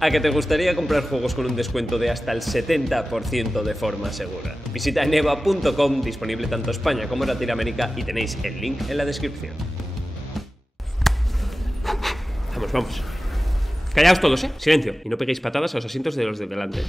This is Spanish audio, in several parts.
¿A que te gustaría comprar juegos con un descuento de hasta el 70% de forma segura? Visita eneva.com, disponible tanto España como Latinoamérica, y tenéis el link en la descripción. Vamos, vamos. Callaos todos, ¿eh? Silencio. Y no peguéis patadas a los asientos de los de delante.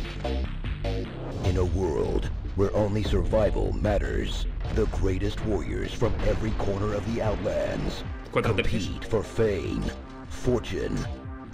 In a world where only survival matters, the greatest warriors from every corner of the Outlands compete for fame, fortune,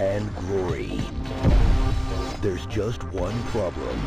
and glory. There's just one problem.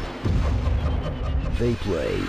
They play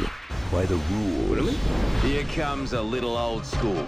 by the rules. Here comes a little old school.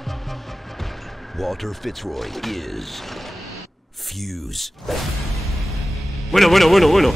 Walter Fitzroy is Fuse. Bueno, bueno, bueno, bueno.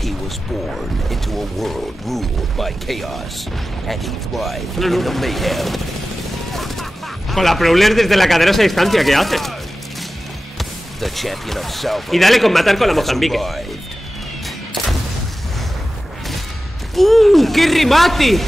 He was born into a world ruled by chaos, and he thrived in the mayhem. Con la Prowler desde la cadera a esa distancia, ¿qué hace? Y dale con matar con la Mozambique. ¡Uh! ¡Qué remate!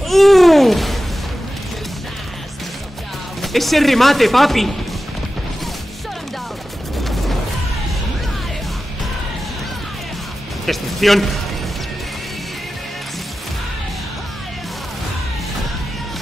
¡Uh! Ese remate, papi. Destrucción.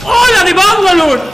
¡Oh, la de Bangalore!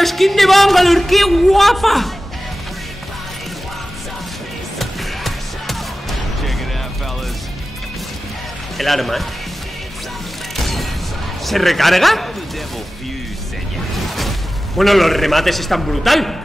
La skin de Bangalore, qué guapa. El arma, ¿eh? ¿Se recarga? Bueno, los remates están brutal.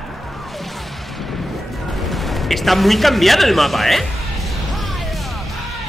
Está muy cambiado el mapa, ¿eh?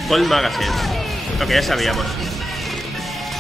Gold Magazine. Lo que ya sabíamos.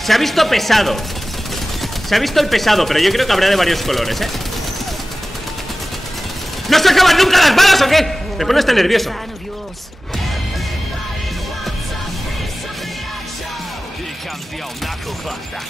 Se ha visto pesado. Se ha visto el pesado, pero yo creo que habrá de varios colores, ¿eh? ¿No se acaban nunca las balas o qué? Me pone hasta nervioso. The old knuckle cluster.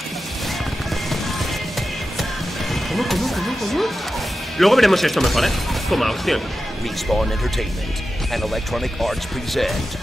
Luego veremos esto mejor, ¿eh? Como opción. Respawn Entertainment and Electronic Arts present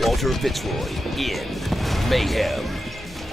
Walter Fitzroy in Mayhem.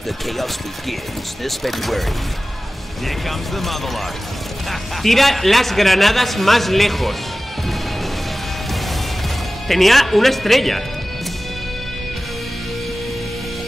The chaos begins this February. Here comes the motherlode. Tira las granadas más lejos. Tenía una estrella.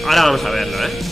Ahora vamos a verlo, ¿eh?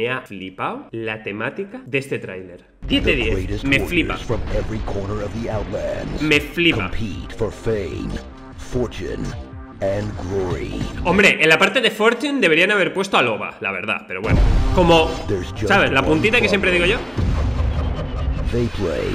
Me ha flipado la temática de este tráiler. 10 de The 10. greatest Me flipa. Me flipa. and glory. Hombre, en la parte de Fortune deberían haber puesto a Loba, la verdad, pero bueno. Como, ¿sabes? La puntita que siempre digo yo.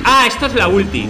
Ah, esto es la ulti.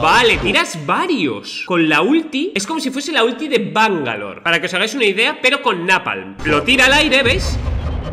Vale, tiras varios. Con la ulti, es como si fuese la ulti de Bangalore. Para que os hagáis una idea, pero con Napalm. Lo tira al aire, ¿ves?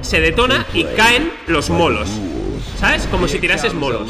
Se detona y caen los molos. ¿Sabes? Como si tirases molos.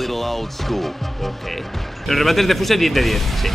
Los remates de Fuse 10 de 10, sí.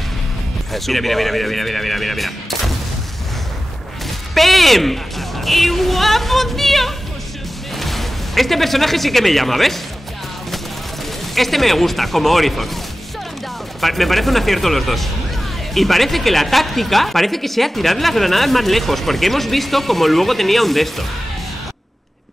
Mira, mira, mira, mira, mira, mira, mira, mira, mira. ¡Pem! ¡Qué guapo, tío! Este personaje sí que me llama, ¿ves? Este me gusta, como Horizon. Me parece un acierto los dos. Y parece que la táctica parece que sea tirar las granadas más lejos, porque hemos visto como luego tenía un de esto.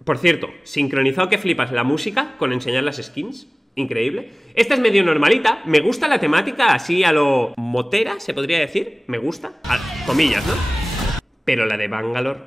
Por cierto, sincronizado que flipas la música con enseñar las skins. Increíble. Esta es medio normalita. Me gusta la temática así a lo motera, se podría decir. Me gusta. A comillas, ¿no? Pero la de Bangalore.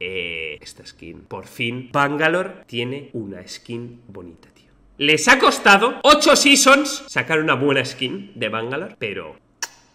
Eh, esta skin. Por fin, Bangalore tiene una skin bonita. Les ha costado 8 seasons sacar una buena skin de Bangalore, pero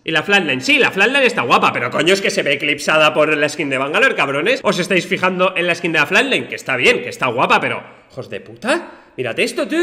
y la Flatline, sí, la Flatline está guapa, pero coño es que se ve eclipsada por la skin de Bangalore, cabrones. ¿Os estáis fijando en la skin de la Flatline? Que está bien, que está guapa, pero... ¡Hijos de puta! Mírate esto, tú.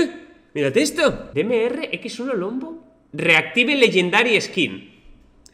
Mírate esto. DMR X1 Lombo. Reactive Legendary Skin.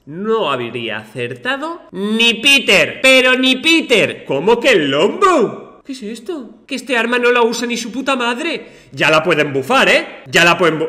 No habría acertado ni Peter, pero ni Peter. ¿Cómo que el Lombo? ¿Qué es esto? Que este arma no la usa ni su puta madre. Ya la pueden bufar, ¿eh? Ya la pueden bu-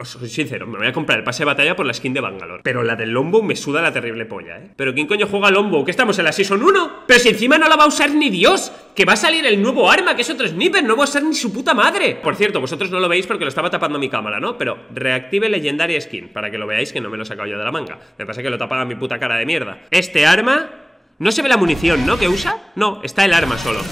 Os soy sincero, me voy a comprar el pase de batalla por la skin de Bangalore. Pero la del Lombo me suda la terrible polla, ¿eh? ¿Pero quién coño juega Lombo? ¿Que estamos en la Season 1? Pero si encima no la va a usar ni Dios. Que va a salir el nuevo arma, que es otro sniper. No va a usar ni su puta madre. Por cierto, vosotros no lo veis porque lo estaba tapando mi cámara, ¿no? Pero reactive Legendary Skin, para que lo veáis que no me lo he sacado yo de la manga. Me pasa que lo tapaba mi puta cara de mierda. Este arma... No se ve la munición, ¿no? ¿Que usa? No, está el arma solo.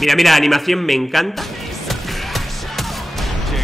Mira, mira, la animación me encanta.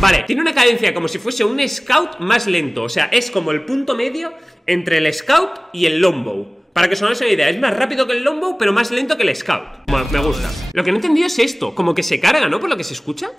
Vale, tiene una cadencia como si fuese un scout más lento O sea, es como el punto medio entre el scout y el longbow para que os hagáis una idea, es más rápido que el longbow, pero más lento que el scout Me gusta Lo que no he entendido es esto, como que se carga, ¿no? Por lo que se escucha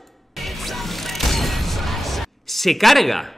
Se carga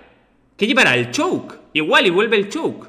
¿Qué llevará? El choke Igual y vuelve el choke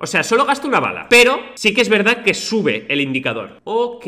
o sea, solo gasta una bala Pero sí que es verdad que sube el indicador Ok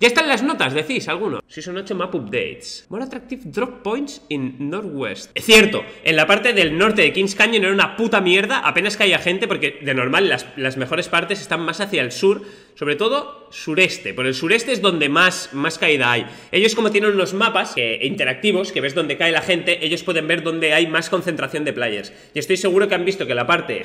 Ya están las notas, decís algunos son 8 map updates More attractive drop points in Northwest Es cierto, en la parte del norte de Kings Canyon era una puta mierda Apenas caía gente porque de normal las, las mejores partes están más hacia el sur sobre todo sureste. Por el sureste es donde más, más caída hay. Ellos como tienen unos mapas interactivos, que ves dónde cae la gente, ellos pueden ver dónde hay más concentración de players. Y estoy seguro que han visto que la parte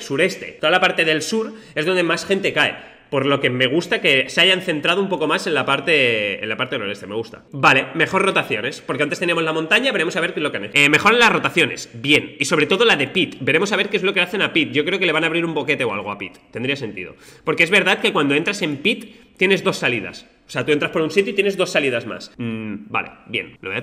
sureste, toda la parte del sur, es donde más gente cae. Por lo que me gusta que se hayan centrado un poco más en la parte en la parte noreste, me gusta. Vale, mejor rotaciones, porque antes teníamos la montaña, veremos a ver qué es lo que han hecho. Eh, mejoran las rotaciones, bien. Y sobre todo la de Pit, veremos a ver qué es lo que hacen a Pit. Yo creo que le van a abrir un boquete o algo a Pit, tendría sentido. Porque es verdad que cuando entras en Pit tienes dos salidas. O sea, tú entras por un sitio y tienes dos salidas más. Mm, vale, bien. Lo voy a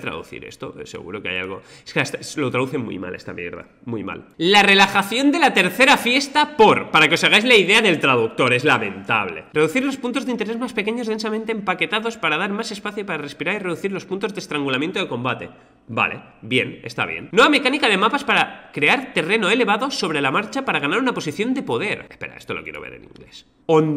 traducir esto. Eh, seguro que hay algo. Es que lo traducen muy mal esta mierda. Muy mal. La relajación de la tercera fiesta por. Para que os hagáis la idea del traductor. Es lamentable. Reducir los puntos de interés más pequeños densamente empaquetados para dar más espacio para respirar y reducir los puntos de estrangulamiento de combate. Vale, bien, está bien. Nueva mecánica de mapas para crear terreno elevado sobre la marcha para ganar una posición de poder. Espera, esto lo quiero ver en inglés. On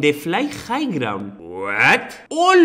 the fly high ground. What? ¡Hola!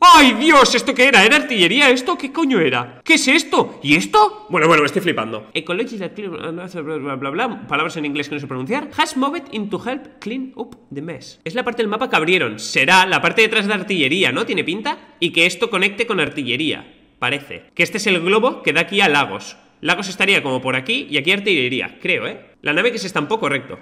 ¡Ay, Dios! ¿Esto qué era? ¿Era artillería esto? ¿Qué coño era? ¿Qué es esto? ¿Y esto? Bueno, bueno, me estoy flipando. Ecology bla bla bla palabras en inglés que no sé pronunciar. Has moved in to help clean up the mess. Es la parte del mapa que abrieron. Será la parte detrás de artillería, ¿no? ¿Tiene pinta? Y que esto conecte con artillería. Parece. Que este es el globo que da aquí a Lagos. Lagos estaría como por aquí y aquí artillería, creo, ¿eh? La nave que se estampó correcto,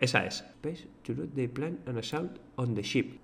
esa es.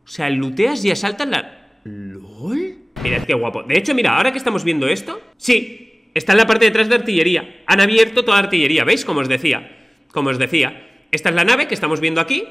O sea, looteas y asaltan la... ¿LOL? Mirad qué guapo. De hecho, mira, ahora que estamos viendo esto... Sí, está en la parte de atrás de artillería. Han abierto toda la artillería, ¿veis? Como os decía. Como os decía. Esta es la nave que estamos viendo aquí,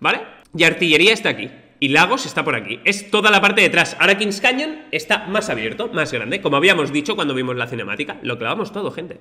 ¿vale? Y artillería está aquí. Y Lagos está por aquí. Es toda la parte de atrás. Ahora Kings Canyon está más abierto, más grande. Como habíamos dicho cuando vimos la cinemática. Lo clavamos todo, gente.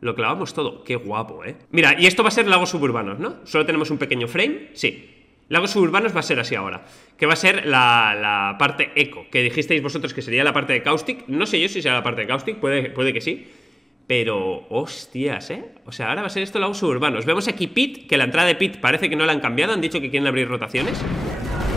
Lo clavamos todo. Qué guapo, ¿eh? Mira, y esto va a ser Lagos Suburbanos, ¿no? Solo tenemos un pequeño frame. Sí. Lagos Suburbanos va a ser así ahora. Que va a ser la, la parte eco. Que dijisteis vosotros que sería la parte de Caustic. No sé yo si será la parte de Caustic. Puede, puede que sí. Pero, hostias, ¿eh? O sea, ahora va a ser esto lagos suburbanos. Vemos aquí Pit, que la entrada de Pit parece que no la han cambiado. Han dicho que quieren abrir rotaciones.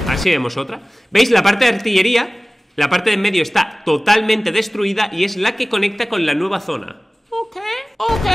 Así vemos otra. ¿Veis? La parte de artillería, la parte de en medio está totalmente destruida y es la que conecta con la nueva zona. Ok, ok.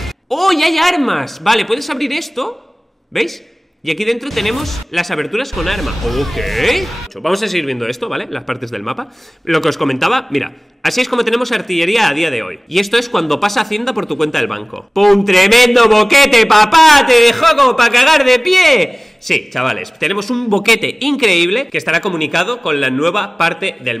¡Oh, y hay armas! Vale, puedes abrir esto. ¿Veis? Y aquí dentro tenemos las aberturas con arma Ok Vamos a seguir viendo esto, ¿vale? Las partes del mapa Lo que os comentaba, mira Así es como tenemos artillería a día de hoy Y esto es cuando pasa Hacienda por tu cuenta del banco ¡Pum! ¡Tremendo boquete, papá! ¡Te dejó como para cagar de pie! Sí, chavales, tenemos un boquete increíble Que estará comunicado con la nueva parte del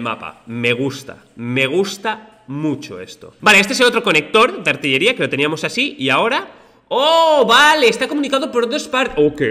mapa Me gusta, me gusta mucho esto Vale, este es el otro conector de artillería Que lo teníamos así Y ahora ¡Oh, vale! Está comunicado por dos partes. Ok,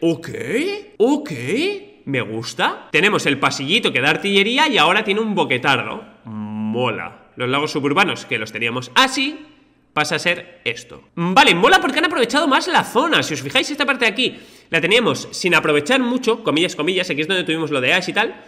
ok, ok. Me gusta. Tenemos el pasillito que da artillería y ahora tiene un boquetardo. Mola. Los lagos suburbanos, que los teníamos así, pasa a ser esto. Vale, mola porque han aprovechado más la zona. Si os fijáis, esta parte de aquí la teníamos sin aprovechar mucho, comillas, comillas, aquí es donde tuvimos lo de Ash y tal.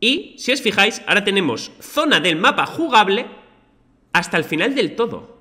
Y, si os fijáis, ahora tenemos zona del mapa jugable hasta el final del todo.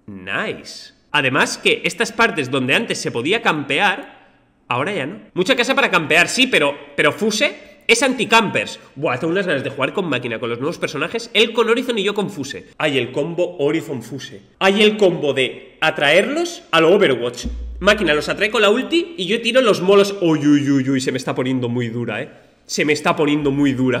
Nice. Además que estas partes donde antes se podía campear, ahora ya no. Mucha casa para campear, sí, pero, pero Fuse es anti-campers. Buah, tengo unas ganas de jugar con máquina, con los nuevos personajes. Él con Horizon y yo con Fuse. Hay el combo Horizon Fuse. Hay el combo de atraerlos al Overwatch. Máquina los atrae con la ulti y yo tiro los molos. Uy, uy, uy, uy, se me está poniendo muy dura, eh. Se me está poniendo muy dura,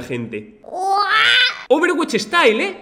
gente. Overwatch Style, ¿eh?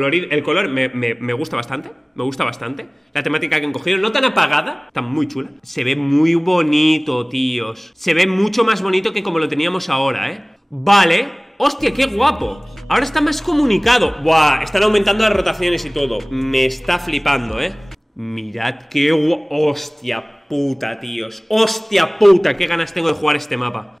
El color me, me- me gusta bastante. Me gusta bastante. La temática que han cogido, no tan apagada, tan muy chula. Se ve muy bonito, tíos. Se ve mucho más bonito que como lo teníamos ahora, ¿eh? Vale. Hostia, qué guapo. Ahora está más comunicado. Buah, están aumentando las rotaciones y todo. Me está flipando, ¿eh? Mirad qué guapo. Hostia puta, tíos. Hostia puta, qué ganas tengo de jugar este mapa.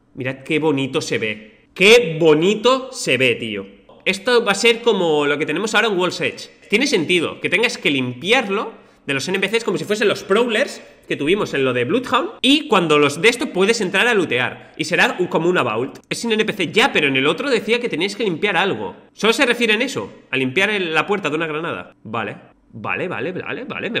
Mirad qué bonito se ve. Qué bonito se ve, tío. Esto va a ser como lo que tenemos ahora en Wall's Edge. Tiene sentido que tengas que limpiarlo de los NPCs como si fuesen los Prowlers que tuvimos en lo de Bloodhound. Y cuando los de esto puedes entrar a lootear. Y será como una vault. Es un NPC ya, pero en el otro decía que teníais que limpiar algo. ¿Solo se refiere en eso? ¿A limpiar la puerta de una granada? Vale. Vale, vale, vale, vale, me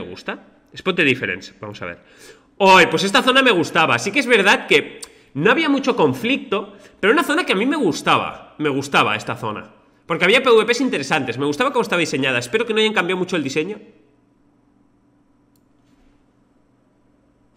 gusta. Spot the difference, vamos a ver. Hoy, pues esta zona me gustaba. Sí que es verdad que no había mucho conflicto, pero una zona que a mí me gustaba. Me gustaba esta zona. Porque había PvPs interesantes. Me gustaba cómo estaba diseñada. Espero que no hayan cambiado mucho el diseño.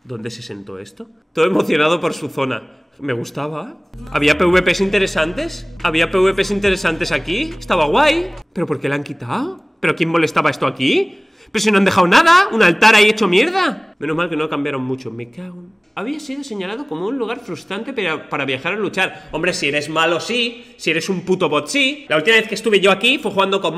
¿Dónde se sentó esto? Todo emocionado por su zona. Me gustaba. Había PvPs interesantes. Había PvPs interesantes aquí. Estaba guay. ¿Pero por qué la han quitado? ¿Pero quién molestaba esto aquí? Pero si no han dejado nada. Un altar ahí hecho mierda. Menos mal que no cambiaron mucho. Me cago. en- Había sido señalado como un lugar frustrante para, para viajar a luchar. Hombre, si eres malo, sí. Si eres un puto bot, sí. La última vez que estuve yo aquí fue jugando con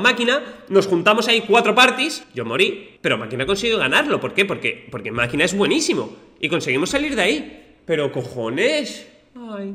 máquina. Nos juntamos ahí cuatro parties. Yo morí. Pero máquina consiguió ganarlo. ¿Por qué? Porque, porque máquina es buenísimo. Y conseguimos salir de ahí. Pero cojones. Ay.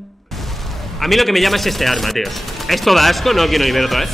A mí lo que me llama es este arma, tíos. Esto da asco, no quiero ni ver otra vez.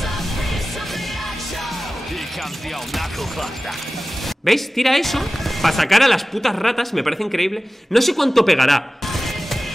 ¿Veis? Tira eso para sacar a las putas ratas, me parece increíble. No sé cuánto pegará.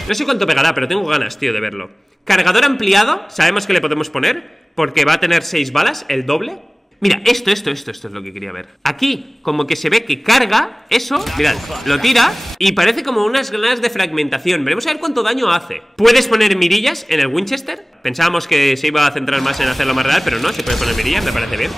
No sé cuánto pegará, pero tengo ganas, tío, de verlo. Cargador ampliado, sabemos que le podemos poner, porque va a tener 6 balas, el doble. Mira, esto, esto, esto, esto es lo que quería ver. Aquí, como que se ve que carga eso, mirad, lo tira y parece como unas granadas de fragmentación. Veremos a ver cuánto daño hace. Puedes poner mirillas en el Winchester. Pensábamos que se iba a centrar más en hacerlo más real, pero no, se puede poner mirillas, me parece bien.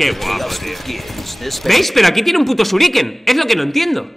Qué guapo, tío. ¿Veis? Pero aquí tiene un puto shuriken. Es lo que no entiendo.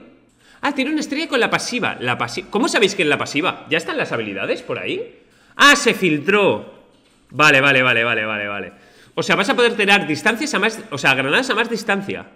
Ah, tiene una estrella con la pasiva. La pasi ¿Cómo sabéis que es la pasiva? ¿Ya están las habilidades por ahí? Ah, se filtró. Vale, vale, vale, vale, vale, vale. O sea, vas a poder tirar distancias a más... O sea, granadas a más distancia.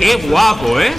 ¡Qué guapo, eh!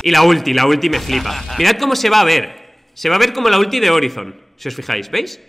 Y la ulti, la ulti me flipa. Mirad cómo se va a ver. Se va a ver como la ulti de Horizon. Si os fijáis, ¿veis?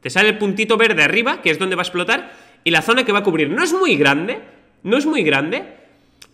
Te sale el puntito verde arriba, que es donde va a explotar, y la zona que va a cubrir. No es muy grande, no es muy grande,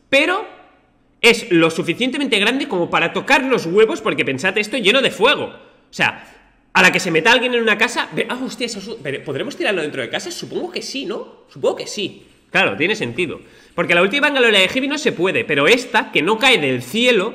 pero es lo suficientemente grande como para tocar los huevos, porque pensad esto lleno de fuego. O sea, a la que se meta alguien en una casa. Ah, hostia, eso, ¿podremos tirarlo dentro de casa? Supongo que sí, ¿no? Supongo que sí. Claro, tiene sentido. Porque la última Bangalore de Heavy no se puede, pero esta, que no cae del cielo,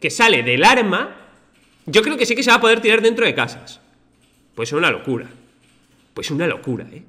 que sale del arma, yo creo que sí que se va a poder tirar dentro de casas. Pues es una locura. Pues una locura, ¿eh?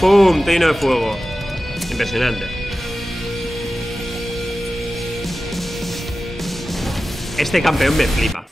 ¡Pum! Lleno de fuego. Impresionante. Este campeón me flipa.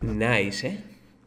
Nice, ¿eh?